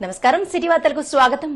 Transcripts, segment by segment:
నమస్కారం సిటీ వార్తలకు స్వాగతం.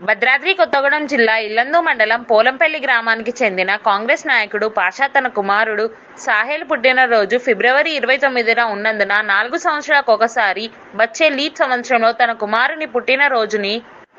భద్రాద్రి కొత్తగూడెం జిల్లా ఇల్లందు మండలం పోలంపల్లి గ్రామానికి చెందిన కాంగ్రెస్ నాయకుడు పాషా తన కుమారుడు సాహెల్ పుట్టినరోజు ఫిబ్రవరి ఇరవై తొమ్మిదిన ఉన్నందున నాలుగు సంవత్సరాలకు ఒకసారి వచ్చే లీడ్ సంవత్సరంలో తన కుమారుని పుట్టినరోజుని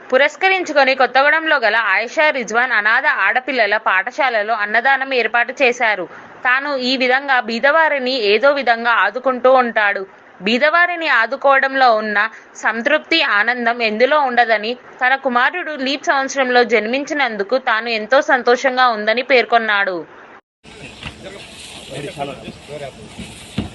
పురస్కరించుకొని కొత్తగూడెంలో గల ఆయిషా రిజ్వాన్ అనాథ ఆడపిల్లల పాఠశాలలో అన్నదానం ఏర్పాటు చేశారు. తాను ఈ విధంగా బీదవారిని ఏదో విధంగా ఆదుకుంటూ ఉంటాడు. బీదవారిని ఆదుకోవడంలో ఉన్న సంతృప్తి ఆనందం ఎందులో ఉండదని తన కుమారుడు లీప్ సంవత్సరంలో జన్మించినందుకు తాను ఎంతో సంతోషంగా ఉందని పేర్కొన్నాడు.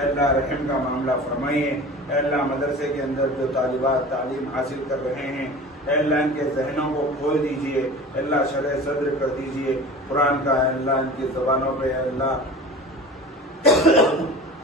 اللہ رحم کا معاملہ فرمائیے۔ اللہ مدرسے کے اندر جو طالبات تعلیم حاصل کر رہے ہیں، اے اللہ ان کے ذہنوں کو کھول دیجیے۔ اللہ شرح صدر کر دیجیے۔ قرآن کا اللہ ان کی زبانوں پہ اللہ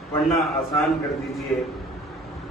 پڑھنا آسان کر دیجیے۔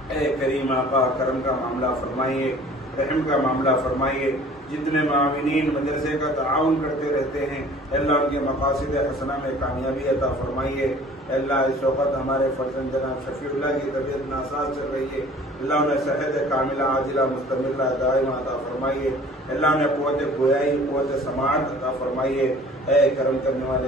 اے کریم آقا کرم کا معاملہ فرمائیے۔ رحم کا معاملہ فرمائیے۔ جتنے معاونین مدرسے کا تعاون کرتے رہتے ہیں، اللہ ان کے مقاصد حسنہ میں کامیابی عطا فرمائیے۔ اللہ اس وقت ہمارے فرزند جناب شفیع اللہ کی طبیعت ناساز چل رہی ہے۔ اللہ انہیں صحت کاملہ، عاجلہ مستملہ دائم عطا فرمائیے۔ اللہ نے قوت گویائی، قوت سماعت عطا فرمائیے۔ اے کرم کرنے والے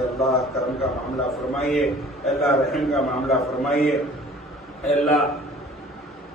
اللہ، کرم کا معاملہ فرمائیے۔ اللہ رحم کا معاملہ فرمائیے۔ اللہ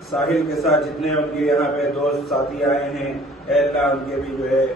ساحل کے ساتھ جتنے ان کے یہاں پہ دوست ساتھی آئے ہیں، اے اللہ ان کے بھی جو ہے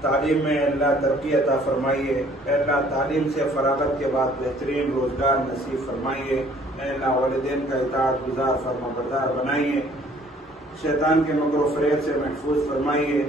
تعلیم میں اللہ ترقی عطا فرمائیے۔ اے اللہ تعلیم سے فراغت کے بعد بہترین روزگار نصیب فرمائیے۔ اے اللہ والدین کا اطاعت گزار، فرما بردار بنائیے۔ شیطان کے مکر و فریب سے محفوظ فرمائیے۔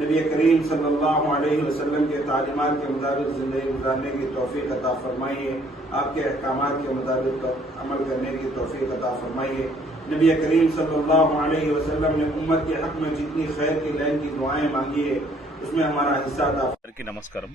نبی کریم صلی اللہ علیہ وسلم کے تعلیمات کے مطابق زندگی گزارنے کی توفیق عطا فرمائیے۔ آپ کے احکامات کے مطابق عمل کرنے کی توفیق عطا فرمائیے۔ नबी करीम सल्लल्लाहु अलैहि वसल्लम ने उम्मत के हक में जितनी खैर की लैन की दुआएं मांगी है उसमें हमारा हिस्सा अता అందరికీ నమస్కారం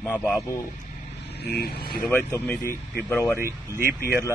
మా బాబు ఈ ఇరవై తొమ్మిది ఫిబ్రవరి లీప్ ఇయర్ల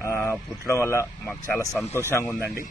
ఆ, పుట్టడం వల్ల మాకు చాలా సంతోషంగా ఉందండి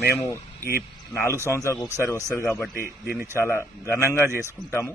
మేము ఈ నాలుగు సంవత్సరాలకు ఒకసారి వస్తుంది కాబట్టి దీన్ని చాలా ఘనంగా చేసుకుంటాము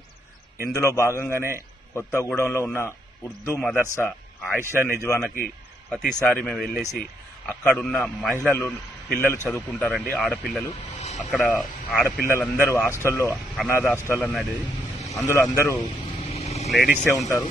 ఇందులో భాగంగానే కొత్తగూడెంలో ఉన్న ఉర్దూ మదర్సా ఆయిషా నిజ్వానకి ప్రతిసారి మేము వెళ్ళేసి అక్కడున్న మహిళలు పిల్లలు చదువుకుంటారండి ఆడపిల్లలు. అక్కడ ఆడపిల్లలందరూ హాస్టల్లో అనాథ హాస్టల్ అనేది. అందులో అందరూ లేడీసే ఉంటారు.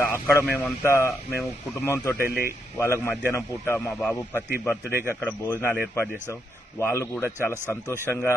అక్కడ మేమంతా మేము కుటుంబంతో వెళ్ళి వాళ్ళకి మధ్యాహ్నం పూట మా బాబు ప్రతి బర్త్డేకి అక్కడ భోజనాలు ఏర్పాటు చేస్తాం. వాళ్ళు కూడా చాలా సంతోషంగా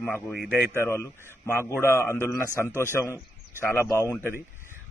మాకు మాకు అవుతారు వాళ్ళు. మాకు కూడా అందులో ఉన్న సంతోషం చాలా బాగుంటుంది.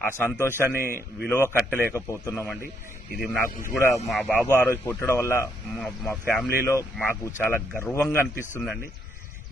ఆ సంతోషాన్ని విలువ కట్టలేకపోతున్నామండి. ఇది నాకు కూడా మా బాబు ఆ రోజు పుట్టడం వల్ల మా- మా ఫ్యామిలీలో మాకు చాలా గర్వంగా అనిపిస్తుందండి.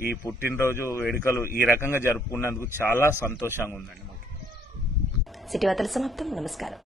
ఈ పుట్టినరోజు వేడుకలు ఈ రకంగా జరుపుకున్నందుకు చాలా సంతోషంగా ఉందండి మాకు. సిటీ వార్తల సమాప్తం. నమస్కారం.